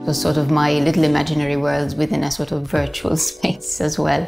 It was sort of my little imaginary worlds within a sort of virtual space as well.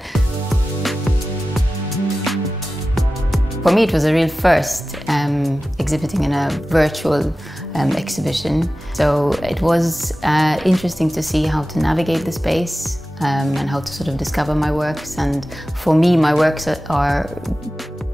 For me, it was a real first um, exhibiting in a virtual um, exhibition. So it was uh, interesting to see how to navigate the space um, and how to sort of discover my works. And for me, my works are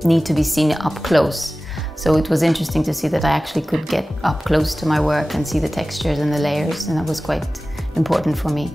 need to be seen up close. So it was interesting to see that I actually could get up close to my work and see the textures and the layers, and that was quite important for me.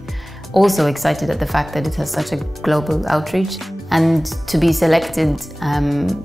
Also excited at the fact that it has such a global outreach, and to be selected um,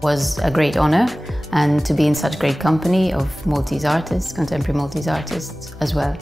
was a great honor, and to be in such great company of Maltese artists, contemporary Maltese artists as well.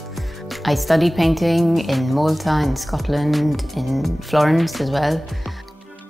I studied painting in Malta, in Scotland, in Florence as well.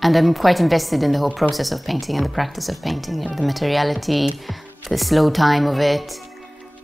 And I'm quite invested in the whole process of painting and the practice of painting, you know, the materiality, the slow time of it.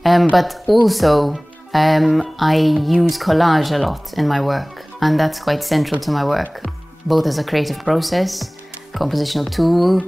Um, but also, um, I use collage a lot in my work, and that's quite central to my work, both as a creative process, compositional tool,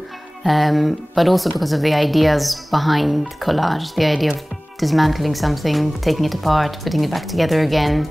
um, but also because of the ideas behind collage, the idea of dismantling something, taking it apart, putting it back together again,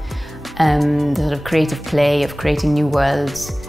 um, the sort of creative play of creating new worlds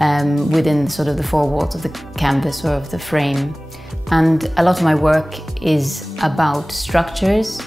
um, within sort of the four walls of the canvas or of the frame. And a lot of my work is about structures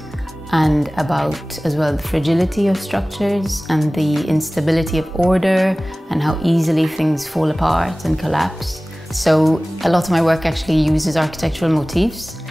and about as well the fragility of structures and the instability of order and how easily things fall apart and collapse. So a lot of my work actually uses architectural motifs,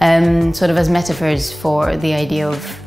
um, sort of as metaphors for the idea of,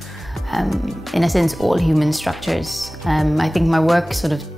um, in a sense, all human structures. Um, I think my work sort of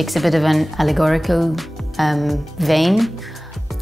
takes a bit of an allegorical um, vein,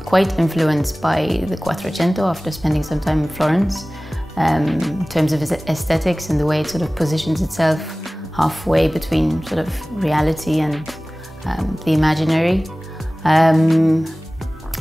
quite influenced by the Quattrocento after spending some time in Florence, um, in terms of its aesthetics and the way it sort of positions itself halfway between sort of reality and um, the imaginary. Um,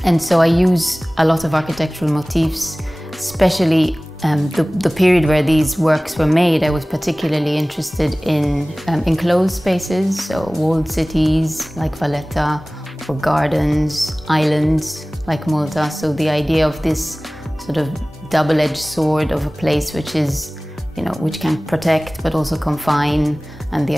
and so I use a lot of architectural motifs, especially um, the, the, period where these works were made, I was particularly interested in um, enclosed spaces, so walled cities like Valletta, or gardens, islands like Malta. So the idea of this sort of double-edged sword of a place which is, you know, which can protect but also confine, and the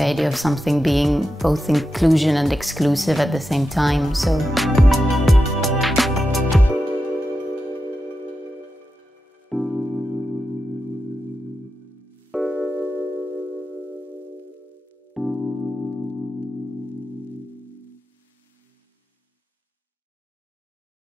idea of something being both inclusion and exclusive at the same time. So.